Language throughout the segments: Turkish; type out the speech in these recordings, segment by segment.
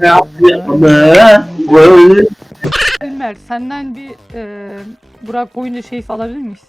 Ne yapıyor? Ömer senden bir e, Burak boyunca şey alabilir miyiz?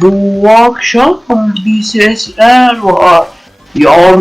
Bu akşam bir sesler var. Yar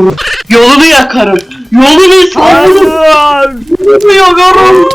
yolunu yakarım. Yolunu. Hayır. Yolunu yakarım.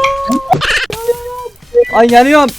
Ay yanıyorum.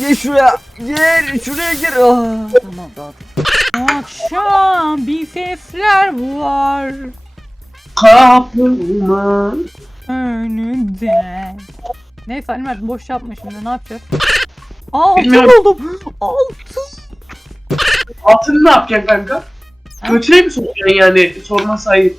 Gir şuraya. Gir şuraya gir. Ah, tamam tamam. Akşam bir sesler var Kapımın önünde. Neyse Ali Mert boş yapma şimdi ne yapacağız? Aa altın Bilmiyorum. buldum. Altın. altını ne yapacaksın kanka? Götüne mi sokacaksın yani sorma sayı?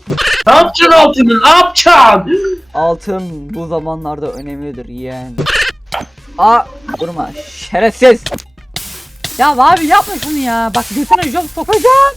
Ne yapacaksın altını? Ne yapacaksın? Altın bu zamanlarda önemlidir yeğen. Aa durma şerefsiz. Ya abi yapma şunu ya. Bak götüne job sokacağım.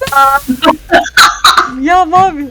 ya abi.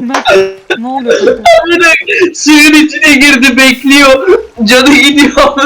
Mert ne oluyor kanka? Suyun içine girdi bekliyor. Canı gidiyor.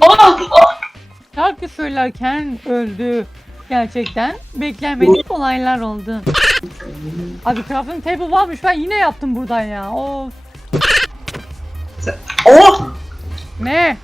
ah. Şarkı söylerken öldü. Gerçekten beklenmedik olaylar oldu. Abi crafting table varmış ben yine yaptım buradan ya. Of. Oh! Ne?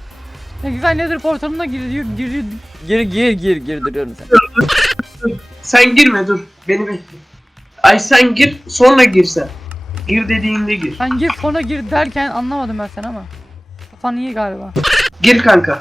Ne güzel nedir portalına giriyor giriyor. Gir gir gir girdiriyorum seni. Sen girme dur. Beni bekle. Ay sen gir sonra girsen. Gir dediğinde gir. Sen gir sonra gir derken anlamadım ben sen ama. Kafan iyi galiba. Gir kanka.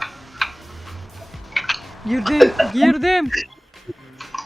Girdim, girdim.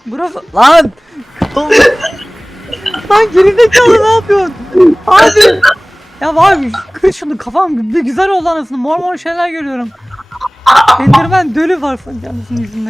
Burası... Lan. Lan gerizekalı ne yapıyorsun? Abi. Ya abi kır şunu kafam bir güzel oldu anasını. Mor mor şeyler görüyorum. Enderman dölü var kendisinin yüzünde.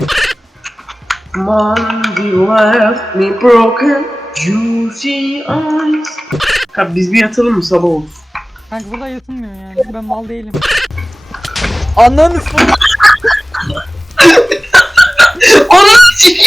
Monday left me broken juicy eyes. Ha biz bir yatalım mı sabah olur. Kanka burada yatılmıyor yani. Ben mal değilim. Ananı Onun için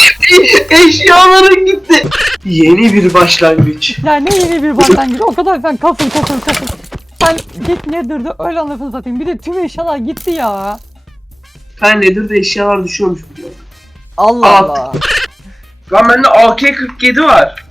eşyaların gitti. Yeni bir başlangıç. Ya ne yeni bir başlangıç. O kadar sen kasın kasın kasın. Sen git nedirdi öyle anasını satayım. Bir de tüm eşyalar gitti ya. Ha nedir de eşyalar düşüyormuş biliyor. Allah. Allah. Lan bende AK-47 var.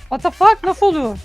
What the fuck nasıl oluyor?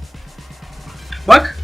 Bak.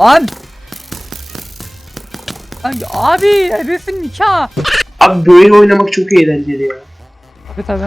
Lan. Ay, abi hedefin nikah. Abi böyle oynamak çok eğlenceli ya. Tabi tabi.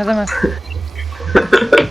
Ne demek?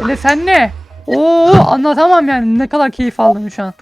Hele sen ne? Oo anlatamam yani ne kadar keyif aldım şu an.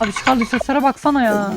Abi çıkardı seslere baksana ya.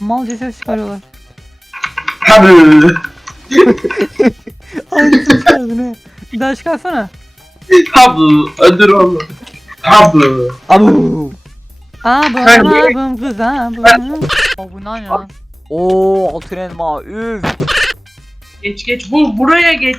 Malca ses çıkarıyorlar. Tabii. Aynısını çıkardın he. Bir daha çıkarsana. Tabii. Öldür onu. Tabii. Abu. Abım de- abım kız abım. O bu ne ya? Oo altın elma. Üf. Geç geç. Bu buraya geç.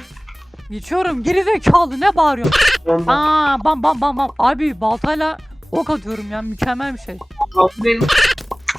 Geçiyorum gerizekalı ne bağırıyorsun? Ondan. Aa bam bam bam bam. Abi baltayla ok atıyorum ya mükemmel bir şey. Elma.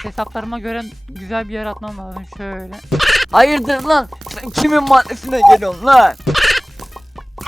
Hesaplarıma göre güzel bir yer atmam lazım şöyle. Hayırdır lan? Sen kimin mahallesine geliyorsun lan?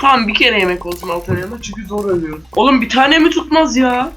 Tamam bir kere yemek olsun altın elma çünkü zor ölüyorum. Oğlum bir tane mi tutmaz ya?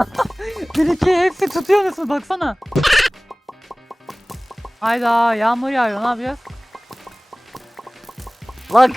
İki hepsi tutuyor musun baksana. Hayda yağmur yağıyor ne yapacağız? Lan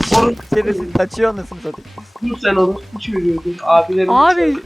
şerefsiz kaçıyor anasını satayım. Dur sen onu hiç ölüyordun. Abilerim. Abi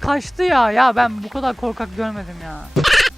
kaçtı ya ya ben bu kadar korkak görmedim ya.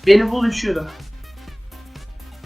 Beni bul üşüyor da.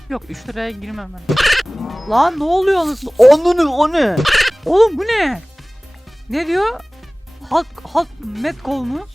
Yok 3 liraya girmem ben. Lan ne oluyor anasını? Onunu o ne? Oğlum bu ne? Ne diyor? Halk halk met kol mu?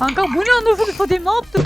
Kanka bu ne anasını satayım ne yaptın?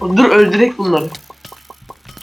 Dur öldürek bunları.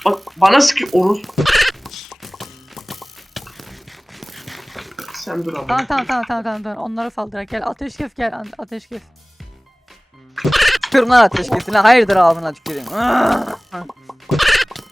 Bak bana sıkıyor Oruz. Sen dur abi. Tamam tamam tamam tamam tamam tamam onlara saldırak gel ateş kes gel an- ateş kes. Tükür lan ateşkesine hayırdır ağzına tüküreyim.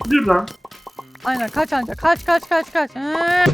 Dur lan. Aynen kaç anca kaç kaç kaç kaç. Ee,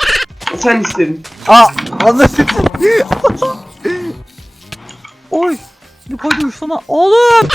Sen istedin. Aa anasını oy bir koydu uçlama. Oğlum.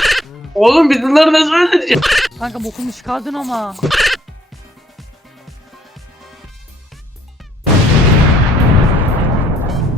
Oğlum biz bunları nasıl öldüreceğiz? Kanka bokunu çıkardın ama.